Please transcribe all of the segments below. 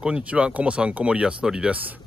こんにちは、コモさん、小森康則です。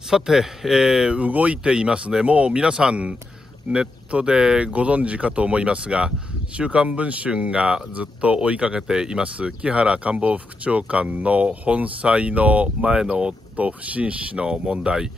さて、えー動いていますね。もう皆さん、ネットでご存知かと思いますが、週刊文春がずっと追いかけています、木原官房副長官の本妻の前の夫不審死の問題。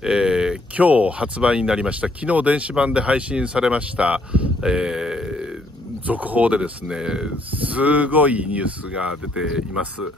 えー今日発売になりました。昨日電子版で配信されました、えー続報でですね、すごいニュースが出ています。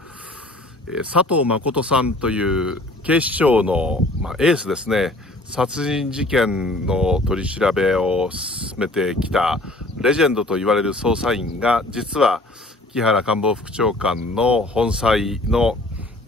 え佐藤誠さんという警視庁の、まあ、エースですね、殺人事件の取り調べを進めてきたレジェンドと言われる捜査員が、実は木原官房副長官の本妻の、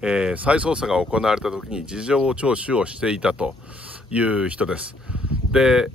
えー再捜査が行われた時に事情聴取をしていたという人です。で、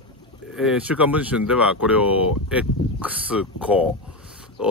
えー週刊文春ではこれを X 子、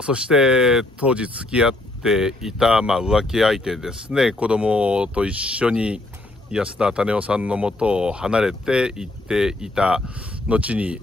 そして当時付き合ってていた、まあ、浮気相手ですね、子供と一緒に安田種夫さんのもとを離れて行っていた後に、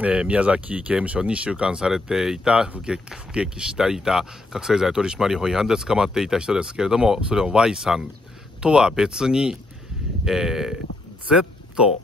えー宮崎刑務所に収監されていた、服役服役していた覚醒剤取締法違反で捕まっていた人ですけれども、それを Y さんとは別に、えー Z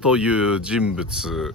という人物、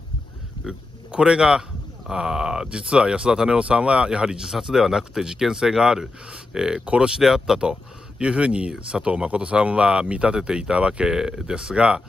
これが、あ実は安田種夫さんはやはり自殺ではなくて事件性がある、えー殺しであったというふうに佐藤誠さんは見立てていたわけですが、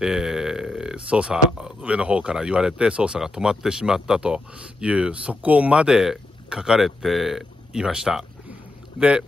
えー捜査上の方から言われて捜査が止まってしまったというそこまで書かれていました。で、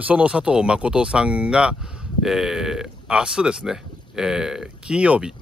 その佐藤誠さんが、えー明日ですね、えー金曜日、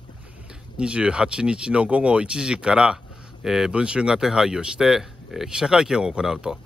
28日の午後1時から、えー文春が手配をして、えー記者会見を行うと。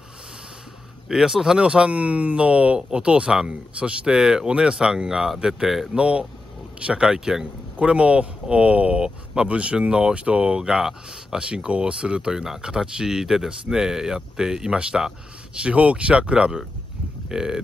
安田種夫さんのお父さん、そしてお姉さんが出ての記者会見、これも、まあ、文春の人が進行をするというような形でですね、やっていました。司法記者クラブ、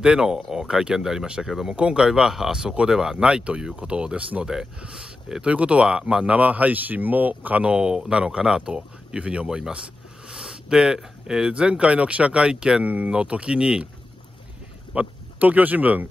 での会見でありましたけれども、今回はそこではないということですので、ということは、まあ、生配信も可能なのかなというふうに思います。で、えー前回の記者会見の時に、まあ、東京新聞、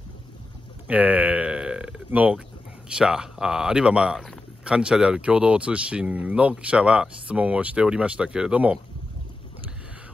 えーの記者、ああるいはまあ、幹事社である共同通信の記者は質問をしておりましたけれども、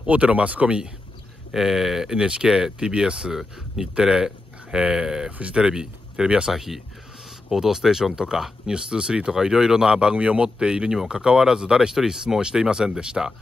大手のマスコミ、えー NHK、TBS、日テレ、えーフジテレビ、テレビ朝日、報道ステーションとか、ニュース23とかいろいろな番組を持っているにもかかわらず、誰一人質問していませんでした。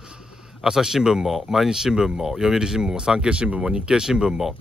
朝日新聞も、毎日新聞も、読売新聞も、産経新聞も、日経新聞も、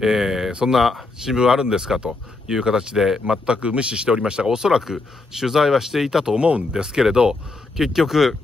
えーそんな新聞あるんですかという形で全く無視しておりましたが、おそらく取材はしていたと思うんですけれど、結局、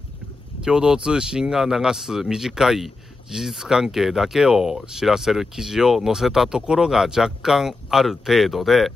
共同通信が流す短い事実関係だけを知らせる記事を載せたところが若干ある程度で、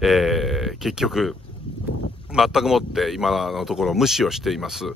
えー結局、全くもって今のところ無視をしています。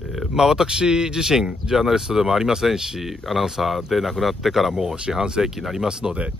えまあ私自身ジャーナリストでもありませんし、アナウンサーで亡くなってからもう四半世紀になりますので、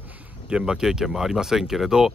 現場経験もありませんけれど、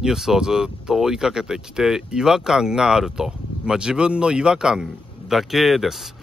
ニュースをずっと追いかけてきて違和感があると。まあ自分の違和感だけです。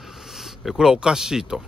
これはおかしいと。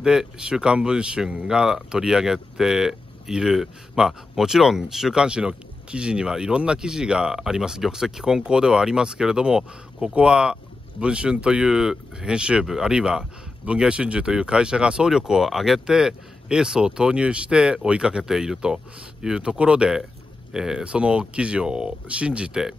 で、週刊文春が取り上げている、まあもちろん週刊誌の記事にはいろんな記事があります。玉石混交ではありますけれども、ここは文春という編集部、あるいは文藝春秋という会社が総力を挙げて、エースを投入して追いかけているというところで、えーその記事を信じて、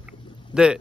で、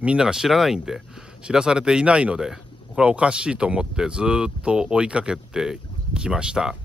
みんなが知らないんで、知らされていないので、これはおかしいと思ってずっと追いかけてきました。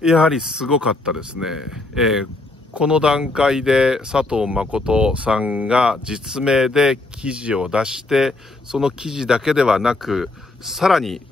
やはりすごかったですね。えーこの段階で佐藤誠さんが実名で記事を出して、その記事だけではなく、さらに、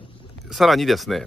さらにですね、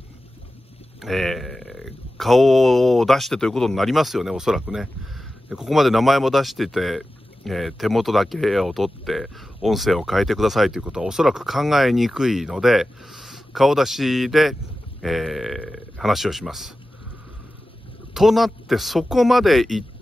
えー顔を出してということになりますよね、おそらくね。ここまで名前も出してて、えー手元だけを取って音声を変えてくださいということはおそらく考えにくいので、顔出しで、えー話をします。となってそこまで行って、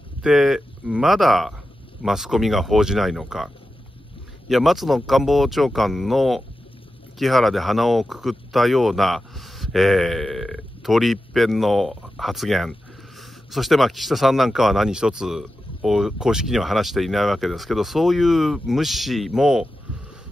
まだマスコミが報じないのか。いや、松野官房長官の木原で鼻をくくったような、えー、通り一遍の発言。そしてまあ岸田さんなんかは何一つ公式には話していないわけですけどそういう無視も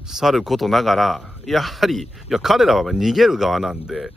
さることながらやはりいや彼らは逃げる側なんで、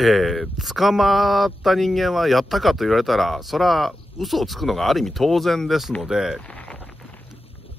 えー、捕まった人間はやったかと言われたらそれは嘘をつくのがある意味当然ですので、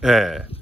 えー、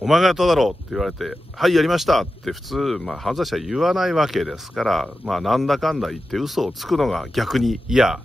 お前がやっただろうって言われて、はい、やりましたって普通、まあ、犯罪者は言わないわけですから、まあ、なんだかんだ言って嘘をつくのが逆に、いや、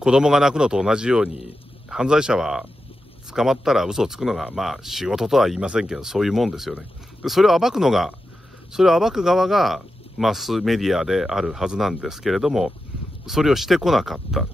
子供が泣くのと同じように、犯罪者は捕まったら嘘をつくのが、まあ、仕事とは言いませんけど、そういうもんですよね。それを暴くのが、それを暴く側がマスメディアであるはずなんですけれども、それをしてこなかった。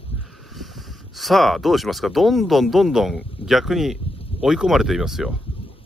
さあ、どうしますか？どんどんどんどん逆に追い込まれていますよ。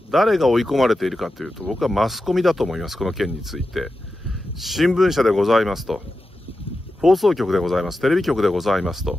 誰が追い込まれているかというと僕はマスコミだと思いますこの件について新聞社でございますと放送局でございますテレビ局でございますと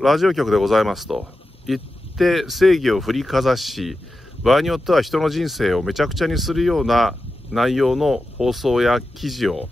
ラジオ局でございますと言って正義を振りかざし場合によっては人の人生をめちゃくちゃにするような内容の放送や記事を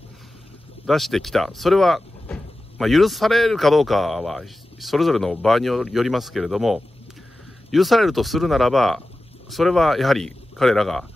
出してきた。それは、まあ、許されるかどうかはそれぞれの場合によりますけれども許されるとするならばそれはやはり彼らが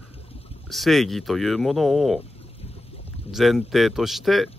正義というものを前提として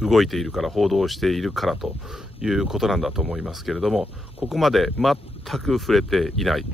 動いているから報道しているからということなんだと思いますけれどもここまで全く触れていない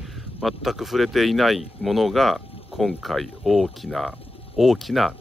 全く触れていないものが今回大きな大きな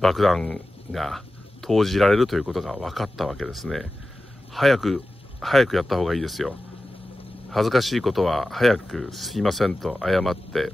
爆弾が投じられるということが分かったわけですね。早く早くやった方がいいですよ。恥ずかしいことは早くすいませんと謝って。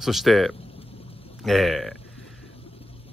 そしてえ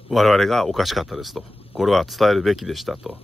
ー、我々がおかしかったですと。これは伝えるべきでしたと。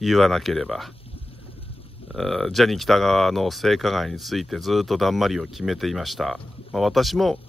言わなければ。ジャニー喜多川の性加害についてずっとだんまりを決めていました、まあ、私も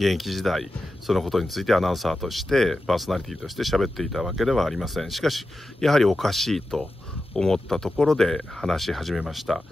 現役時代そのことについてアナウンサーとしてパーソナリティとして喋っていたわけではありません。しかしやはりおかしいと思ったところで話し始めました。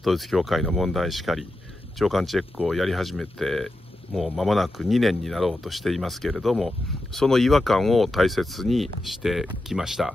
統一教会の問題しかり長官チェックをやり始めてもう間もなく2年になろうとしていますけれどもその違和感を大切にしてきました。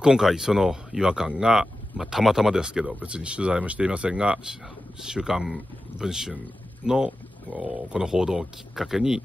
今回その違和感が、まあ、たまたまですけど別に取材もしていませんが「週刊文春」のこの報道をきっかけに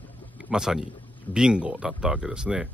まさにビンゴだったわけですね。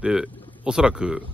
でおそらく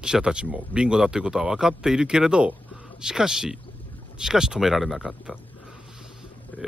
記者たちもビンゴだということは分かっているけれどしかししかし止められなかった。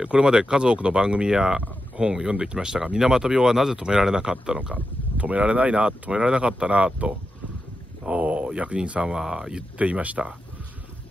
これまで数多くの番組や本を読んできましたが水俣病はなぜ止められなかったのか。止められないな止められなかったなと役人さんは言っていました。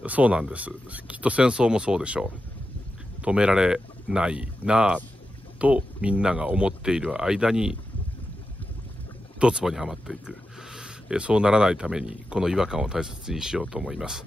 そうなんです。きっと戦争もそうでしょう。止められないなとみんなが思っている間にドツボにはまっていく。そうならないためにこの違和感を大切にしようと思います。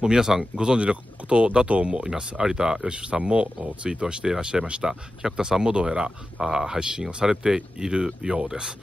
もう皆さんご存知のことだと思います。有田義さんもツイートしていらっしゃいました。百田さんもどうやらあ配信をされているようです、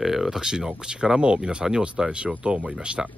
え、私の口からも皆さんにお伝えしようと思いました。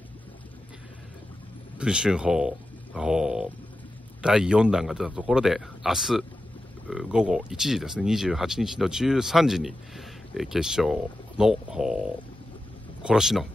文春法第4弾が出たところで明日午後1時ですね28日の13時に決勝の殺しの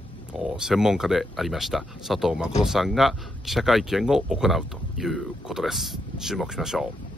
専門家でありました佐藤誠さんが記者会見を行うということです。注目しましょう。